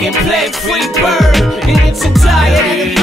fucking play free bird in its entirety.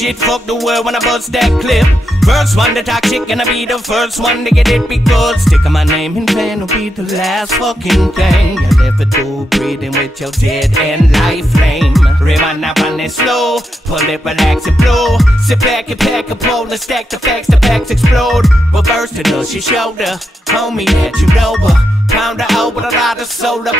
Shit. Fuck the world when I bust that clip. First one to talk shit, gonna be the first one to get it because sticking my name in vain will be the last fucking thing you'll ever do. Breathing with your dead and life flame. Rewind up on it slow, pull it, relax and blow. Sit back and pack a pole and stack the facts, the facts explode. Reverse to touch your shoulder, homie that you know her. Her out with a lot of soda,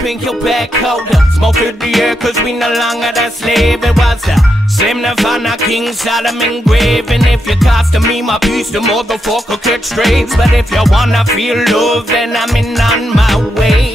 pink your back holder. Smoke in the air, cause we no longer the slave. It was the Slim Nirvana King Solomon grave. And if you cost me my piece, the motherfucker catch strays. But if you wanna feel love, then I'm in on my way.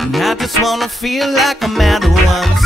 And I just wanna feel like I'm at once.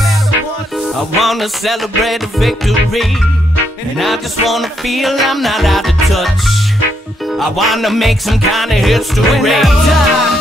I wanna celebrate a victory. And I just wanna feel I'm not out of touch. I wanna make some kind of history. When I die,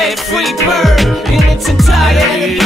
play free bird in its entirety.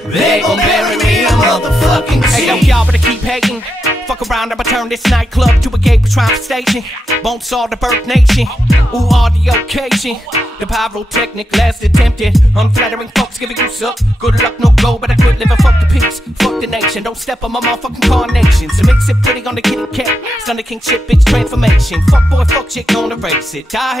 They gon' bury me a motherfucking G. Hey, yo, y'all better keep hating. Fuck around, I'ma turn this nightclub to a gay patrol station. Won't solve the birth nation. Ooh, all the occasion. The pyrotechnic last attempted. Unflattering giving you suck. Good luck, no go, but I quit living. Fuck the peace, fuck the nation. Don't step on my motherfucking carnation. So mix it pretty on the kitty cat. Stun the king shit, bitch, transformation. Fuck boy, fuck shit, gonna erase it. I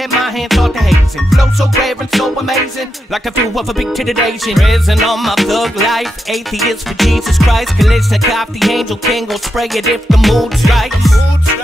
had my hands taught to hazing. Flow so rare and so amazing. Like the view of a big titted Asian. Prison on my thug life. Atheist for Jesus Christ. Kalashnikov, the angel king, gon' spray it if the mood strikes.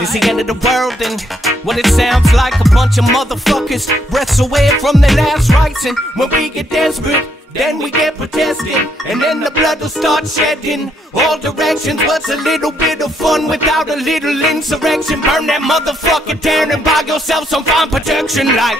It's the end of the world, and what it sounds like a bunch of motherfuckers breaths away from their last rites. And when we get desperate, then we get protesting, and then the blood will start shedding all directions. What's a little bit of fun without a little insurrection? Burn that motherfucker down and buy yourself some fine protection, like.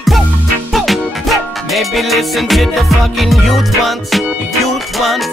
Maybe listen to the fucking youth once, the youth once.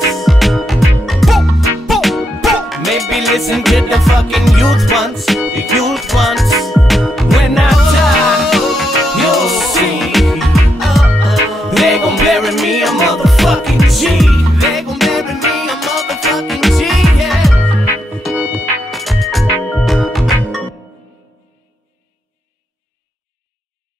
Maybe listen to the fucking youth once, the youth once. fucking G.